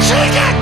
Shake it!